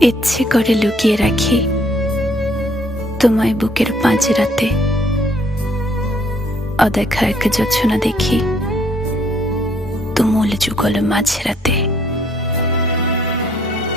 ইচ্ছে করে লুকিয়ে রাখি তোমায় বুকের পাঁজরাতে অদেখা এক যোছনা দেখি তুমুল যুগল মাঝরাতে।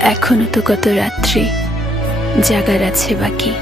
এখনও তো কত রাত্রি জাগার আছে বাকি।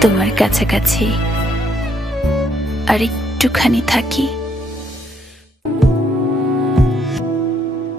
তোমার কাছাকাছি আর একটুখানি থাকি।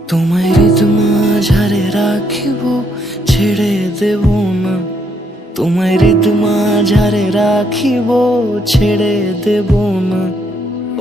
হৃদ মাঝারে রাখিব, ছেড়ে দেব না। তোমায় হৃদ মাঝারে রাখিব, ছেড়ে দেব না।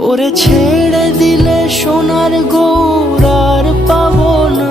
ওরে ছেড়ে দিলে সোনার গৌর আর পাবো না।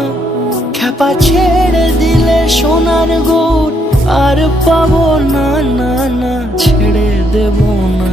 খ্যাপা ছেড়ে দিলে সোনার গৌর আর পাবো না না না, ছেড়ে দেব না।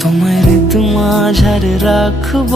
তোমায় হৃদ মাঝারে রাখব,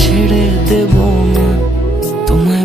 ছেড়ে দেব না। তোমায়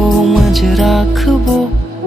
বক্ষ মাঝে রাখব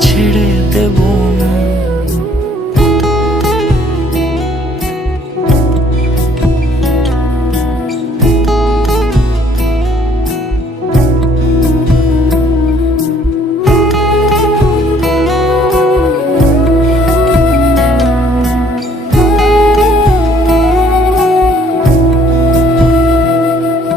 ছেড়ে দেব না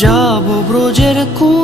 যাব ব্রজের কুলে